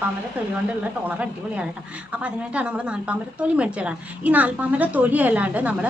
നാൽപ്പാമര തൊലി കൊണ്ടുള്ള ടോണർ അടിപൊളിയാണ് കേട്ടോ. അപ്പോൾ അതിനായിട്ടാണ് നമ്മൾ നാൽപ്പാമര തൊലി മേടിച്ചതാണ് ഈ നാൽപ്പാമര തൊലി അല്ലാണ്ട് നമ്മൾ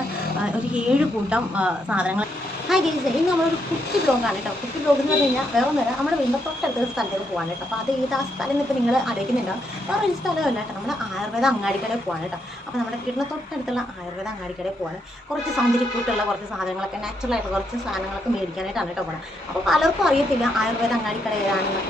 ഒരു ഏഴ് കൂട്ടം സാധനങ്ങൾ ഹായ് ഗേസ് ഇന്ന് നമ്മളൊരു കുട്ടി ബ്ലോഗാണ് കേട്ടോ. കുട്ടി ബ്ലോഗ് എന്ന് പറഞ്ഞു കഴിഞ്ഞാൽ വേറെ ഒന്നുമില്ല നമ്മുടെ വീടിന്റെ തൊട്ടടുത്തൊരു സ്ഥലത്തേക്ക് പോകാൻ കേട്ടോ. അപ്പോൾ അത് ഏത് ആ സ്ഥലം ഇപ്പോൾ നിങ്ങൾ ആലോചിക്കുന്നുണ്ടാവും വേറെ ഒരു സ്ഥലമല്ല കേട്ടോ. നമ്മുടെ ആയുർവേദ അങ്ങാടിക്കടയിൽ പോകാൻ കേട്ടോ. അപ്പോൾ നമ്മുടെ വീടിന്റെ തൊട്ടടുത്തുള്ള ആയുർവേദ അങ്ങാടിക്കടയിൽ പോകാൻ കുറച്ച് സൗന്ദര്യക്കൂട്ടുള്ള കുറച്ച് സാധനങ്ങളൊക്കെ നാച്ചുറലായിട്ട് കുറച്ച് സാധനങ്ങളൊക്കെ മേടിക്കാനായിട്ടാണ് കേട്ടോ പോകണം അപ്പോൾ പലർക്കും അറിയത്തില്ല ആയുർവേദ അങ്ങാടിക്കട ഏതാണെന്ന്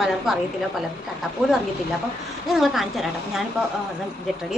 പലർക്കും അറിയത്തില്ല പലർക്കും കട്ടപ്പോലും അറിയത്തില്ല. അപ്പോൾ ഞാൻ നിങ്ങളെ കാണിച്ചു തരാം കേട്ടോ. ഞാനിപ്പോൾ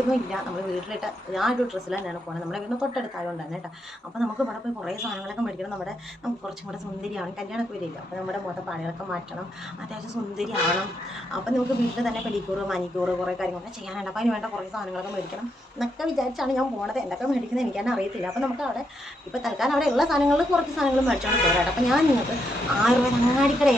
ഒന്നും ഇല്ല. നമ്മൾ വീട്ടിലിട്ട് ആ ഒരു ഡ്രസ്സിൽ തന്നെയാണ് പോകുന്നത് നമ്മുടെ വീടിന് തൊട്ടടുത്തായതുകൊണ്ടാണ് കേട്ടോ. അപ്പോൾ നമുക്ക് ഇവിടെ പോയി കുറേ സാധനങ്ങളൊക്കെ മേടിക്കണം നമ്മുടെ നമുക്ക് കുറച്ചും കൂടെ സുന്ദരിയാവണം. കല്യാണമൊക്കെ വരില്ല അപ്പോൾ നമ്മുടെ മുഖത്തെ പാടുകളൊക്കെ മാറ്റണം. അത്യാവശ്യം സുന്ദരിയാവണം. അപ്പോൾ നമുക്ക് വീട്ടിൽ തന്നെ പെഡിക്യൂർ മനിക്യൂർ കുറേ കാര്യങ്ങളൊക്കെ ചെയ്യാനുണ്ട്. അപ്പോൾ അതിന് വേണ്ട കുറേ സാധനങ്ങളൊക്കെ മേടിക്കണം. എന്നൊക്കെ വിചാരിച്ചാണ് ഞാൻ പോണത്. എന്തൊക്കെ മേടിക്കുന്നത് എനിക്ക് തന്നെ അറിയത്തില്ല. അപ്പോൾ നമുക്ക് അവിടെ ഇപ്പോൾ തൽക്കാലം അവിടെ ഉള്ള സാധനങ്ങളിൽ കുറച്ച് സാധനങ്ങൾ മേടിച്ചോണ്ട് പോരാട്ടോ അപ്പോൾ ഞാൻ നിങ്ങൾക്ക് ആയുർവേദ അങ്ങാടിക്കട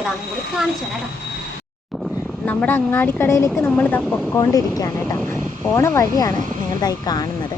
ഏതാണെന്ന് കൂടി കാണിച്ചു കേട്ടോ. നമ്മുടെ അങ്ങാടിക്കടയിലേക്ക് നമ്മളിതാ പൊക്കോണ്ടിരിക്കുകയാണ് കേട്ടോ. പോണ വഴിയാണ് നിങ്ങളിതായി കാണുന്നത്.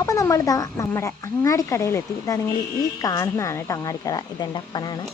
അപ്പോൾ നമ്മൾ ദാ നമ്മുടെ അങ്ങാടിക്കടയിലെത്തി. ഇതാ നിങ്ങൾ ഈ കാണുന്നതാണ് കേട്ടോ അങ്ങാടിക്കട. ഇതെന്റെ അപ്പനാണ്.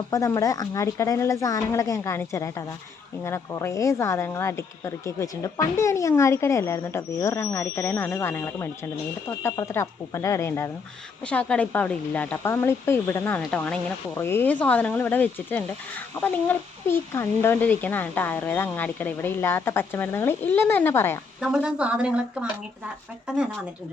അപ്പോൾ നമ്മുടെ അങ്ങാടിക്കടയിലുള്ള സാധനങ്ങളൊക്കെ ഞാൻ കാണിച്ചു തരാം കേട്ടോ. അതാ ഇങ്ങനെ കുറേ സാധനങ്ങൾ അടുക്കി പെറുക്കിയൊക്കെ വെച്ചിട്ടുണ്ട്. പണ്ട് ഞാൻ ഈ അങ്ങാടിക്കടയല്ലായിരുന്നു കേട്ടോ. വേറൊരു അങ്ങാടിക്കടയിൽ നിന്നാണ് സാധനങ്ങളൊക്കെ മേടിച്ചിട്ടുണ്ടെങ്കിൽ ഇതിന്റെ തൊട്ടപ്പുറത്തൊരു അപ്പൂപ്പന്റെ കടയുണ്ടായിരുന്നു. പക്ഷേ ആ കട ഇപ്പോൾ അവിടെ ഇല്ല കേട്ടോ. അപ്പോൾ നമ്മളിപ്പോൾ ഇവിടെ നിന്നാണ് കേട്ടോ. അങ്ങനെ ഇങ്ങനെ കുറേ സാധനങ്ങൾ ഇവിടെ വെച്ചിട്ടുണ്ട്. അപ്പോൾ നിങ്ങളിപ്പോൾ ഈ കണ്ടുകൊണ്ടിരിക്കുന്നതാണ് കേട്ടോ. ആയുർവേദ അങ്ങാടിക്കട. ഇവിടെ ഇല്ലാത്ത പച്ചമരുന്നുകൾ ഇല്ലെന്ന് തന്നെ പറയാം. നമ്മൾ തന്നെ സാധനങ്ങളൊക്കെ വാങ്ങിയിട്ട് പെട്ടെന്ന് തന്നെ വന്നിട്ടുണ്ട്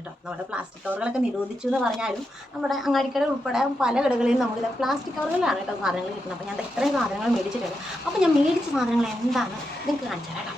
കേട്ടോ. നമ്മുടെ പ്ലാസ്റ്റിക് കവറുകളൊക്കെ നിരോധിച്ചു എന്ന് പറഞ്ഞാലും നമ്മുടെ അങ്ങാടിക്കട ഉൾപ്പെടെ പല കടകളിലും നമുക്ക് പ്ലാസ്റ്റിക് കവറുകളിലാണ് കേട്ടോ സാധനങ്ങൾ കിട്ടുന്നത്. അപ്പോൾ ഞാൻ ഇത്രയും സാധനങ്ങൾ മേടിച്ചിട്ടുണ്ട്. അപ്പോൾ ഞാൻ മേടിച്ച സാധനങ്ങൾ എന്താണ്? നിങ്ങൾക്ക് കാണിച്ചു തരാം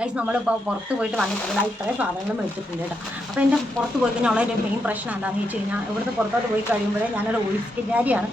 ഗൈസ് നമ്മളിപ്പോൾ പുറത്ത് പോയിട്ട് വന്നിട്ടുണ്ട്. ഇത്രയും സാധനങ്ങൾ മേടിച്ചിട്ടുണ്ട് കേട്ടോ. അപ്പോൾ എന്റെ പുറത്ത് പോയി കഴിഞ്ഞാൽ ഉള്ള ഒരു മെയിൻ പ്രശ്നം എന്താണെന്ന് വെച്ച് കഴിഞ്ഞാൽ ഇവിടുന്ന് പുറത്തോട്ട് പോയി കഴിയുമ്പോഴേ ഞാനൊരു ഒഴിസ്കില്ലാരിയാണ്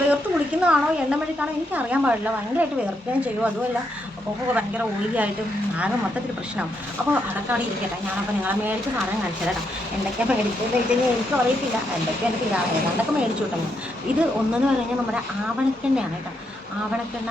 വേർത്ത് കുളിക്കുന്നതാണോ എണ്ണമഴിക്കാണോ എനിക്ക് അറിയാൻ പാടില്ല. ഭയങ്കരമായിട്ട് വേർക്കുകയും ചെയ്യും. അതുമല്ല അപ്പോൾ ഭയങ്കര ഒളിയായിട്ട് ആകെ മൊത്തത്തിൽ പ്രശ്നമാണ്. അപ്പോൾ അടക്കാടി ഇരിക്കട്ടെ. ഞാനപ്പോൾ നിങ്ങളെ മേടിച്ച സാധനം കാണിച്ചു തരാം എന്തൊക്കെയാണ് മേടിച്ചത് വെച്ച് കഴിഞ്ഞാൽ എനിക്ക് അറിയത്തില്ല. എന്തൊക്കെ എനിക്ക് ഇതാ ഏതാണ്ടൊക്കെ മേടിച്ചു കിട്ടുന്നത് ഇത് ഒന്നെന്ന് പറഞ്ഞു കഴിഞ്ഞാൽ നമ്മുടെ ആവണക്കെണ്ണയാണ് കേട്ടോ. ആവണക്കെണ്ണ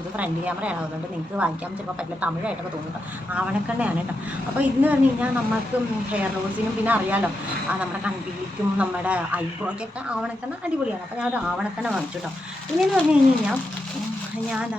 ഇത് ഫ്രണ്ട് ക്യാമറയാണ് അതുകൊണ്ട് നിങ്ങൾക്ക് വായിക്കാൻ ചിലപ്പോൾ പറ്റില്ല. തമിഴായിട്ടൊക്കെ തോന്നും കേട്ടോ ആവണക്കെണ്ണയാണ് കേട്ടോ. അപ്പോൾ ഇന്ന് പറഞ്ഞു കഴിഞ്ഞാൽ നമുക്ക് ഹെയർ റോസിനും പിന്നെ അറിയാലോ. നമ്മുടെ കൺപീലിക്കും നമ്മുടെ ഐബ്രോയ്ക്കൊക്കെ ആവണക്കെണ്ണ അടിപൊളിയാണ്. അപ്പോൾ ഞാനൊരു ആവണക്കെണ്ണ വാങ്ങിച്ചു കേട്ടോ. പിന്നെന്ന് പറഞ്ഞു കഴിഞ്ഞ് കഴിഞ്ഞാൽ ഞാൻ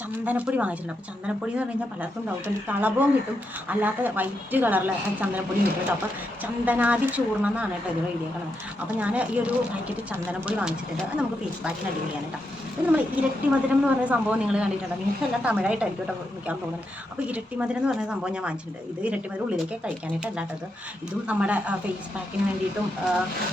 ചന്ദനപ്പൊടി വാങ്ങിച്ചിട്ടുണ്ട്. അപ്പോൾ ചന്ദനപ്പൊടി എന്ന് പറഞ്ഞു കഴിഞ്ഞാൽ പലർക്കും ഡൗട്ട് ഉണ്ട്. കളഭവും കിട്ടും. അല്ലാത്ത വൈറ്റ് കളറിലെ ചന്ദനപ്പൊടി കിട്ടും കേട്ടോ. അപ്പോൾ ചന്ദനാദി ചൂർണം എന്നാണ് കേട്ടോ ഇതിന്റെ ഐഡിയ കളർ അപ്പോൾ ഞാൻ ഈ ഒരു പാക്കറ്റ് ചന്ദനപ്പൊടി വാങ്ങിച്ചിട്ടുണ്ട്. അത് നമുക്ക് ഫേസ് പാക്കിന് അടിപൊളിയാണ് കേട്ടോ. ഇത് നമ്മൾ ഇരട്ടി മധുരം എന്ന് പറഞ്ഞ സംഭവം നിങ്ങൾ കണ്ടിട്ടുണ്ടോ? നിങ്ങൾക്ക് എല്ലാം തമിഴായിട്ടായിരിക്കും കേട്ടോ വിൽക്കാൻ തോന്നുന്നത്. അപ്പോൾ ഇരട്ടി മധുരം എന്ന് പറഞ്ഞ സംഭവം ഞാൻ വാങ്ങിച്ചിട്ടുണ്ട്. ഇത് ഇരട്ടി മധുരം ഉള്ളിലേക്ക് കഴിക്കാനായിട്ട് അല്ലാത്തത് ഇതും. നമ്മുടെ ഫേസ് പാക്കിന് വേണ്ടിയിട്ടും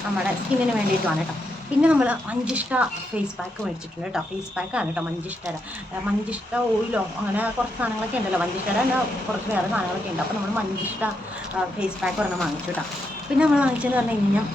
നമ്മുടെ സ്കിന്നിന് വേണ്ടിയിട്ടുമാണ് കേട്ടോ. പിന്നെ നമ്മൾ മഞ്ചിഷ്ട ഫേസ് പാക്ക് മേടിച്ചിട്ടുണ്ട് കേട്ടോ. ഫേസ് പാക്കാണ് കേട്ടോ മഞ്ചിഷ്ടര മഞ്ചിഷ്ട ഓയിലോ അങ്ങനെ കുറച്ച് സാധനങ്ങളൊക്കെ ഉണ്ടല്ലോ. മഞ്ചിഷ്ടര കുറച്ച് വേറെ സാധനങ്ങളൊക്കെ ഉണ്ട്. അപ്പോൾ നമ്മൾ മഞ്ചിഷ്ട ഫേസ് പാക്ക് ഒരെണ്ണം വാങ്ങിച്ചു കേട്ടോ. പിന്നെ നമ്മൾ വാങ്ങിച്ചതെന്ന് പറഞ്ഞു കഴിഞ്ഞാൽ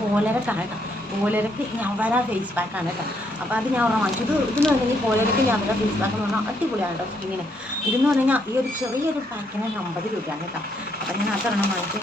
കോലരക്കാണ് കേട്ടോ. കോലരക്ക് ഞവര ഫേസ് പാക്കാണ് കേട്ടോ. അപ്പോൾ അത് ഞാൻ ഒരെണ്ണം വാങ്ങിച്ചു. ഇത് ഇതെന്ന് പറഞ്ഞാൽ കോലരക്ക് ഞവര ഫേസ് പാക്ക് എന്ന് പറഞ്ഞാൽ അടിപൊളിയാണ് കേട്ടോ സ്കിന്നിന് ഇതെന്ന് പറഞ്ഞു കഴിഞ്ഞാൽ ഈ ഒരു ചെറിയൊരു പാക്കിന് അമ്പത് രൂപയാണ് കേട്ടോ. അപ്പോൾ ഞാൻ അതൊരെണ്ണം വാങ്ങിച്ചു.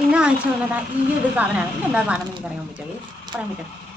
പിന്നെ വാങ്ങിച്ചു വാങ്ങിച്ചുള്ളത് ഈ ഒരു സാധനമാണ്. ഇതെന്താ സാധനം നിങ്ങൾക്ക് അറിയാൻ പറ്റുമോ? പറയാൻ പറ്റുമോ?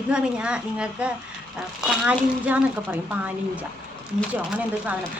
ഇതെന്ന് പറഞ്ഞാൽ നിങ്ങൾക്ക് പാലിഞ്ച എന്നൊക്കെ പറയും പാലിഞ്ച. ഇഞ്ചോ അങ്ങനെ എന്തൊരു സാധനം.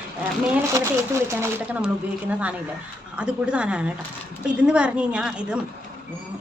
മേലെ കൊണ്ട് തേച്ച് കുളിക്കാനായിട്ടൊക്കെ നമ്മൾ ഉപയോഗിക്കുന്ന സാധനമില്ലേ? അത് കൂടി സാധനമാണ് കേട്ടോ. അപ്പോൾ ഇതെന്ന് പറഞ്ഞു കഴിഞ്ഞാൽ ഇത്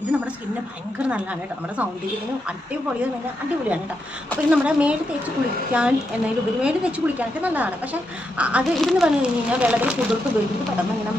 ഇത് നമ്മുടെ സ്കിന്നിന് ഭയങ്കര നല്ലതാണ് കേട്ടോ. നമ്മുടെ സൗന്ദര്യത്തിന് അടിപൊളി എന്ന് പറഞ്ഞാൽ അടിപൊളിയാണ് കേട്ടോ. അപ്പോൾ ഇത് നമ്മുടെ മേൽ തേച്ച് കുളിക്കാൻ എന്നതിലുപരി മേൽ തേച്ച് കുളിക്കാനൊക്കെ നല്ലതാണ്. പക്ഷേ അത് ഇതെന്ന് പറഞ്ഞു കഴിഞ്ഞാൽ വെള്ളത്തിൽ കുതിർത്ത് ഉപയോഗിക്കുന്നത് പെട്ടെന്ന് ഇങ്ങനെ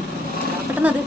പെട്ടെന്ന് അത്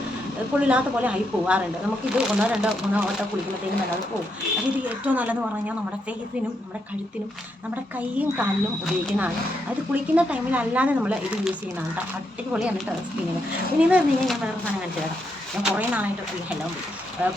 കൊള്ളില്ലാത്ത പോലെ ആയി പോകാറുണ്ട് നമുക്കിത് ഒന്നോ രണ്ടോ മൂന്നോ വട്ടം കുളിക്കുമ്പോഴത്തേക്കും നല്ലത് പോകും അപ്പോൾ ഇത് ഏറ്റവും നല്ലതെന്ന് പറഞ്ഞു നമ്മുടെ ഫേസിനും നമ്മുടെ കഴുത്തിനും നമ്മുടെ കൈയും കാലിലും ഉപയോഗിക്കുന്നതാണ്. അത് കുളിക്കുന്ന ടൈമിലല്ലാതെ നമ്മൾ ഇത് യൂസ് ചെയ്യുന്നതാണ് കേട്ടോ അടിപൊളിയാണ് കേട്ടോ സ്കിന്നിന് പിന്നെ പറഞ്ഞു കഴിഞ്ഞാൽ ഞാൻ വേറെ സാധനം കാണിച്ചു തരാം ഞാൻ കുറേ നാളായിട്ട് ഈ ഹെല്ലോ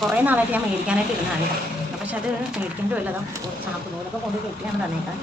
കുറേ നാളായിട്ട് ഞാൻ മേടിക്കാനായിട്ട് ഇരുന്നതാണ് പക്ഷെ അത് മേടിക്കേണ്ടി വല്ലതും ചാപ്പ് നൂലൊക്കെ കൊണ്ട് കെട്ടിയാണ് തന്നേക്കാൻ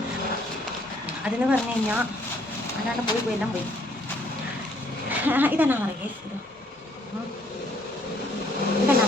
അതെന്ന് പറഞ്ഞു കഴിഞ്ഞാൽ അല്ലാണ്ട് പോയി പോയി എല്ലാം പോയി. ഇതെന്നാ പറയുക? ഇത്.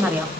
ഉം.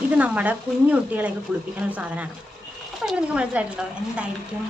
ഇത് നമ്മുടെ കുഞ്ഞു കുട്ടികളെയൊക്കെ കുളിപ്പിക്കുന്ന ഒരു സാധനമാണ്. അപ്പോൾ നിങ്ങൾക്ക് മനസ്സിലായിട്ടുണ്ടോ? എന്തായിരിക്കും?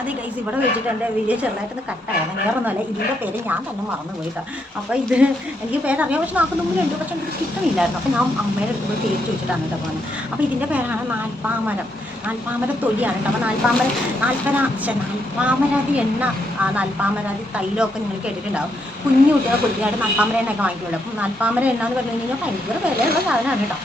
അതെ ഗൈസ് ഇവിടെ വെച്ചിട്ട് എന്റെ വീഡിയോ ചെറുതായിട്ടൊന്ന് കട്ടായാണ് വേറൊന്നുമല്ല ഇതിന്റെ പേര് ഞാൻ തന്നെ മറന്നു പോയിട്ടോ അപ്പോൾ ഇത് എനിക്ക് പേരറിയാം പക്ഷെ നമുക്ക് മുമ്പിലുണ്ട് പക്ഷെ എനിക്ക് കിട്ടുന്നില്ലായിരുന്നു അപ്പോൾ ഞാൻ അമ്മയുടെ അടുത്ത് പോയി തേച്ച് വെച്ചിട്ടാണ് കേട്ടോ പോകുന്നത് അപ്പോൾ ഇതിന്റെ പേരാണ് നാൽപ്പാമരം. നാൽപ്പാമര തൊലിയാണ് കേട്ടോ. അപ്പോൾ നാൽപ്പാമര നാൽപ്പര നാൽപ്പാമരാതി എണ്ണ ആ നാൽപ്പാമരാതി തൈലമൊക്കെ നിങ്ങൾ കേട്ടിട്ടുണ്ടാവും. കുഞ്ഞു കുട്ടികളെ കുട്ടികളായിട്ട് നാൽപ്പാമര എണ്ണയൊക്കെ വാങ്ങിക്കുമല്ലോ. അപ്പം നാൽപ്പാമര എണ്ണ എന്ന് പറഞ്ഞു കഴിഞ്ഞാൽ ഭയങ്കര വിലയുള്ള സാധനമാണ് കേട്ടോ.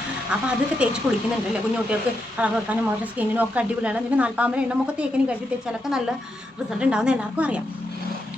അപ്പോൾ അതൊക്കെ തേച്ച് കുളിക്കുന്നുണ്ട് അല്ലേ കുഞ്ഞു കുട്ടികൾക്ക് കളർ വെക്കാനും അവരുടെ സ്കിന്നിനും ഒക്കെ അടിപൊളിയാണ്. പിന്നെ നാൽപ്പാമ്പര എണ്ണ മുഖത്ത് തേക്കിനും കഴുകി തേച്ചാലൊക്കെ നല്ല റിസൾട്ട് ഉണ്ടാവുന്ന എല്ലാവർക്കും അറിയാം.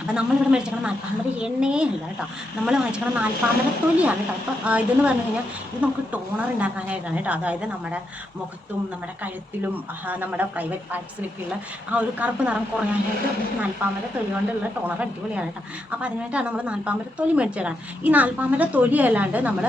അപ്പം നമ്മളിവിടെ മേടിച്ചിരിക്കണം നാൽപ്പാമ്പര എണ്ണയേ അല്ല കേട്ടോ. നമ്മൾ വാങ്ങിച്ചിരിക്കണം നാൽപ്പാമ്പര തൊലിയാണ് കേട്ടോ. അപ്പം ഇതെന്ന് പറഞ്ഞു കഴിഞ്ഞാൽ ഇത് നമുക്ക് ടോണർ ഉണ്ടാക്കാനായിട്ടാണ് കേട്ടോ. അതായത് നമ്മുടെ മുഖത്തും നമ്മുടെ കഴുത്തിലും നമ്മുടെ പ്രൈവറ്റ് പാർട്സിലൊക്കെയുള്ള ആ ഒരു കറുപ്പ് നിറം കുറയാനായിട്ട് നാൽപ്പാമ്പര തൊലി കൊണ്ടുള്ള ടോണർ അടിപൊളിയാണ് കേട്ടോ. അപ്പോൾ അതിനായിട്ടാണ് നമ്മൾ നാൽപ്പാമ്പര തൊലി മേടിച്ചതാണ് ഈ നാൽപ്പാമ്പര തൊലി അല്ലാണ്ട് നമ്മൾ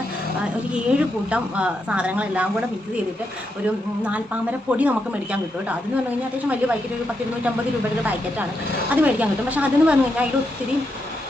ഒരു ഏഴ് കൂട്ടം സാധനങ്ങളെല്ലാം കൂടെ മിക്സ് ചെയ്തിട്ട് ഒരു ഉം, നാൽപ്പാമ്പര പൊടി നമുക്ക് മേടിക്കാൻ കിട്ടും കേട്ടോ. അതെന്ന് പറഞ്ഞു കഴിഞ്ഞാൽ അത്യാവശ്യം വലിയ പാക്കറ്റ് ഒരു പത്തിരുന്നൂറ്റമ്പത് രൂപയുടെ പാക്കറ്റാണ് അത് മേടിക്കാൻ കിട്ടും. പക്ഷേ അതെന്ന് പറഞ്ഞു കഴിഞ്ഞാൽ അതിൽ ഒത്തിരി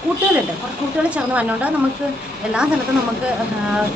കൂട്ടുകളുണ്ട്. കുറച്ച് കൂട്ടുകൾ ചേർന്ന് വന്നുകൊണ്ട് നമുക്ക് എല്ലാ സ്ഥലത്തും നമുക്ക്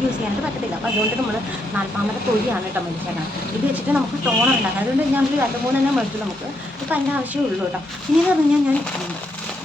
യൂസ് ചെയ്യാനായിട്ട് പറ്റത്തില്ല. അപ്പോൾ അതുകൊണ്ട് നമ്മൾ നാൽപ്പാമത്തെ തൊഴിയാണ് കേട്ടോ മേടിച്ചേക്കണം. ഇത് വെച്ചിട്ട് നമുക്ക് ടോണർ ഉണ്ടാക്കാം അതുകൊണ്ട് ഞാൻ ഒരു രണ്ട് മൂന്നെണ്ണം മേടിച്ചു നമുക്ക്. ഇപ്പം അതിന്റെ ആവശ്യമേ ഉള്ളൂ കേട്ടോ. പിന്നീട് പറഞ്ഞു കഴിഞ്ഞാൽ ഞാൻ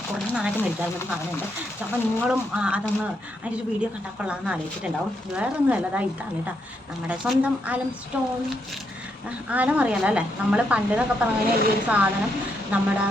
കുറേ നാളായിട്ട് മേടിക്കാറുണ്ടെന്ന് വേണ്ടി അപ്പോൾ നിങ്ങളും അതൊന്ന് അതിന്റെ ഒരു വീഡിയോ കണ്ടാൽ കൊള്ളാമെന്ന് ആലോചിച്ചിട്ടുണ്ടാവും. വേറൊന്നും അല്ല അതാ ഇതാണ് കേട്ടോ. നമ്മുടെ സ്വന്തം ആലം സ്റ്റോൺ. ആ, ആലം അറിയാലോ അല്ലേ? നമ്മൾ പണ്ടെന്നൊക്കെ പറഞ്ഞു കഴിഞ്ഞാൽ ഈ ഒരു സാധനം നമ്മുടെ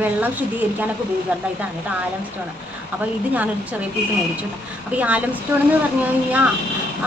വെള്ളം ശുദ്ധീകരിക്കാനൊക്കെ ഉപയോഗിക്കാറുണ്ട് ഇതാണ് കേട്ടോ ആലം സ്റ്റോൺ അപ്പോൾ ഇത് ഞാനൊരു ചെറിയ പീസ് മേടിച്ചു അപ്പോൾ ഈ ആലം സ്റ്റോൺ എന്ന് പറഞ്ഞു കഴിഞ്ഞാൽ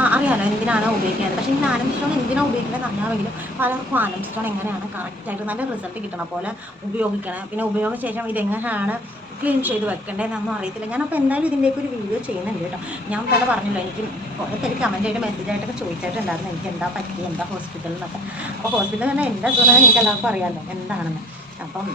അറിയാലോ എന്തിനാണ് ഉപയോഗിക്കുന്നത് പക്ഷേ ഈ ആലം സ്റ്റോൺ എന്തിനാണ് ഉപയോഗിക്കുന്നത് അറിയാമെങ്കിലും പലർക്കും ആലം സ്റ്റോൺ എങ്ങനെയാണ് കറക്റ്റായിട്ട് നല്ല റിസൾട്ട് കിട്ടണ പോലെ ഉപയോഗിക്കണം. പിന്നെ ഉപയോഗിച്ച ശേഷം ഇതെങ്ങനെയാണ് ക്ലീൻ ചെയ്ത് വെക്കേണ്ടതെന്നൊന്നും അറിയത്തില്ല. ഞാനപ്പോൾ എന്തായാലും ഇതിന്റെയൊക്കെ ഒരു വീഡിയോ ചെയ്യുന്നുണ്ട് കേട്ടോ. ഞാൻ തന്നെ പറഞ്ഞല്ലോ എനിക്ക് കുറേ പേര് കമന്റ് ചെയ്ത് മെസ്സേജ് ആയിട്ടൊക്കെ ചോദിച്ചിട്ടുണ്ടായിരുന്നു. എനിക്ക് എന്താ പറ്റി എന്താ ഹോസ്പിറ്റലിൽ നിന്നൊക്കെ അപ്പോൾ ഹോസ്പിറ്റലിൽ തന്നെ എന്താ സുഖം എനിക്ക് എല്ലാവർക്കും അറിയാമല്ലോ എന്താണെന്ന്. അപ്പം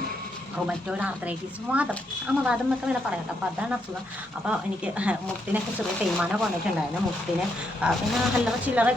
മറ്റൊരു ആർത്രൈറ്റിസ് വാദം അമ്മവാദം എന്നൊക്കെ വേണം പറയാം അപ്പോൾ അതാണ് അസുഖം. അപ്പോൾ എനിക്ക് മുട്ടിനൊക്കെ ചെറിയ തേയ്മാനം വന്നിട്ടുണ്ടായിരുന്നു. മുട്ടിന് ആ, പിന്നെ അല്ലറ ചില്ലറ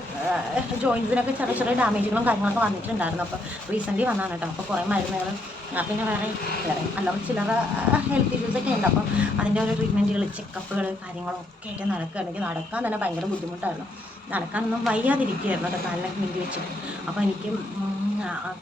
ജോയിൻസിനൊക്കെ ചെറിയ ചെറിയ ഡാമേജുകളും കാര്യങ്ങളൊക്കെ വന്നിട്ടുണ്ടായിരുന്നു. അപ്പോൾ റീസെന്റ്ലി വന്നതാണ് കേട്ടോ. അപ്പോൾ കുറേ മരുന്നുകൾ ആ, പിന്നെ വേറെ വേറെ അല്ലറ ചില്ലറ ഹെൽത്ത് ഇഷ്യൂസൊക്കെ ഉണ്ട്. അപ്പം അതിന്റെ ഓരോ ട്രീറ്റ്മെന്റുകൾ ചെക്കപ്പുകൾ കാര്യങ്ങളൊക്കെ ആയിട്ട് നടക്കുകയാണെങ്കിൽ നടക്കാൻ തന്നെ ഭയങ്കര ബുദ്ധിമുട്ടായിരുന്നു. നടക്കാനൊന്നും വയ്യാതിരിക്കുകയായിരുന്നു കേട്ടോ കാലിലൊക്കെ മിണ്ടി വെച്ചിട്ട്. അപ്പോൾ എനിക്ക്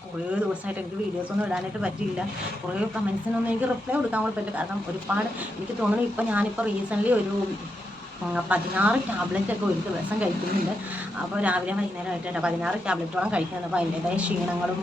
കുറേ ദിവസമായിട്ട് എനിക്ക് വീഡിയോസ് ഒന്നും ഇടാനായിട്ട് പറ്റിയില്ല. കുറേ കമൻസിനൊന്നും എനിക്ക് റിപ്ലൈ കൊടുക്കാൻ കൂടി പറ്റില്ല. കാരണം ഒരുപാട് എനിക്ക് തോന്നുന്നു ഇപ്പോൾ ഞാനിപ്പോൾ റീസെന്റ്ലി ഒരു പതിനാറ് ടാബ്ലറ്റ് ഒക്കെ ഒരു ദിവസം കഴിക്കുന്നുണ്ട്. അപ്പോൾ രാവിലെ വൈകുന്നേരമായിട്ടുണ്ട് പതിനാറ് ടാബ്ലറ്റോളം കഴിക്കുന്നത്. അപ്പോൾ അതിന്റെതായ ക്ഷീണങ്ങളും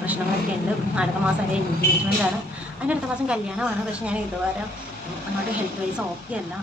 പ്രശ്നങ്ങളൊക്കെ ഉണ്ട്. അടുത്ത മാസം എന്റെ എൻഗേജ്മെന്റ് ആണ്. അതിന്റെ അടുത്ത മാസം കല്യാണമാണ്. പക്ഷേ ഞാൻ ഇതുവരെ അങ്ങോട്ട് ഹെൽത്ത് വൈസ് ഓക്കെ അല്ല.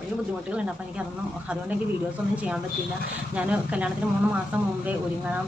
ആ, ബുദ്ധിമുട്ടുകൾ ബുദ്ധിമുട്ടുകളുണ്ട് അപ്പോൾ എനിക്കതൊന്നും അതുകൊണ്ട് എനിക്ക് വീഡിയോസ് ഒന്നും ചെയ്യാൻ പറ്റില്ല ഞാൻ കല്യാണത്തിന് മൂന്ന് മാസം മുമ്പേ ഒരുങ്ങണം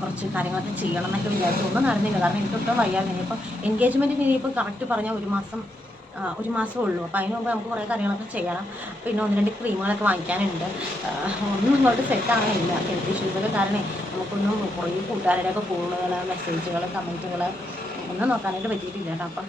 കുറച്ച് കാര്യങ്ങളൊക്കെ ചെയ്യണം എന്നൊക്കെ വിചാരിച്ചു. ഒന്നും നടന്നില്ല. കാരണം എനിക്ക് ഒട്ടും വയ്യാതെ ഇനിയിപ്പോൾ എൻഗേജ്മെന്റിന് ഇനിയിപ്പോൾ കറക്റ്റ് പറഞ്ഞാൽ ഒരു മാസം ഒരു മാസമേ ഉള്ളൂ. അപ്പോൾ അതിന് മുമ്പ് നമുക്ക് കുറേ കാര്യങ്ങളൊക്കെ ചെയ്യണം. പിന്നെ ഒന്ന് രണ്ട് ക്രീമുകളൊക്കെ വാങ്ങിക്കാനുണ്ട്. ഒന്നും ഇങ്ങോട്ട് സെറ്റാണില്ല ഹെൽത്ത് ഇഷ്യൂസൊക്കെ കാരണം നമുക്കൊന്നും കുറേ കൂട്ടുകാരുടെയൊക്കെ കോളുകൾ മെസ്സേജുകൾ കമന്റുകൾ ഒന്നും നോക്കാനായിട്ട് പറ്റിയിട്ടില്ല കേട്ടോ. അപ്പം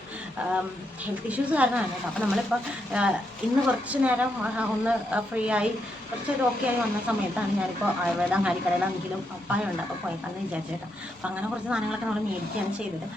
ഹെൽത്ത് ഇഷ്യൂസ് കാരണമാണ് കേട്ടോ. അപ്പം നമ്മളിപ്പോൾ ഇന്ന് കുറച്ച് നേരം ഒന്ന് ഫ്രീ ആയി കുറച്ചൊരു ഓക്കെ ആയി വന്ന സമയത്താണ് ഞാനിപ്പോൾ ആയുർവേദം അങ്ങാടിക്കടയിലാണെങ്കിലും പപ്പായ ഉണ്ട് അപ്പോൾ പോയേക്കാന്ന് വിചാരിച്ചേട്ടാ അപ്പം അങ്ങനെ കുറച്ച് സാധനങ്ങളൊക്കെ നമ്മൾ മേടിക്കുകയാണ് ചെയ്തത്.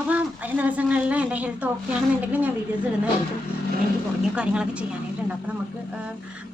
അപ്പം ദിവസങ്ങളിൽ എന്റെ ഹെൽത്ത് ഓക്കെ ആണെന്നുണ്ടെങ്കിൽ ഞാൻ വീഡിയോസ് ഇടുന്നതായിരിക്കും. എനിക്ക് കുറഞ്ഞ കാര്യങ്ങളൊക്കെ ചെയ്യാനായിട്ടുണ്ട്. അപ്പോൾ നമുക്ക്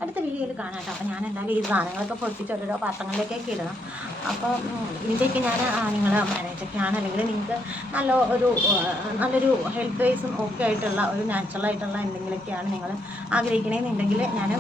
അടുത്ത വീഡിയോയിൽ കാണാം കേട്ടോ. അപ്പോൾ ഞാൻ എന്തായാലും ഈ സാധനങ്ങളൊക്കെ പൊട്ടിച്ച് ഓരോരോ പാത്രങ്ങളിലേക്കൊക്കെ ഇടണം. അപ്പോൾ ഇതിന്റെയൊക്കെ ഞാൻ നിങ്ങൾ മാരേജൊക്കെ ആണ്. അല്ലെങ്കിൽ നിങ്ങൾക്ക് നല്ല ഒരു നല്ലൊരു ഹെൽത്ത് വൈസും ഓക്കെ ആയിട്ടുള്ള ഒരു നാച്ചുറൽ ആയിട്ടുള്ള എന്തെങ്കിലുമൊക്കെയാണ് നിങ്ങൾ ആഗ്രഹിക്കണമെന്നുണ്ടെങ്കിൽ ഞാൻ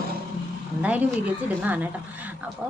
എന്തായാലും വീഡിയോസ് ഇടുന്നതാണ് കേട്ടോ. അപ്പോൾ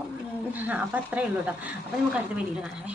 അപ്പോൾ അത്രയേ ഉള്ളൂ കേട്ടോ. അപ്പോൾ നമുക്ക് അടുത്ത വീഡിയോയിൽ കാണാം. ബൈ.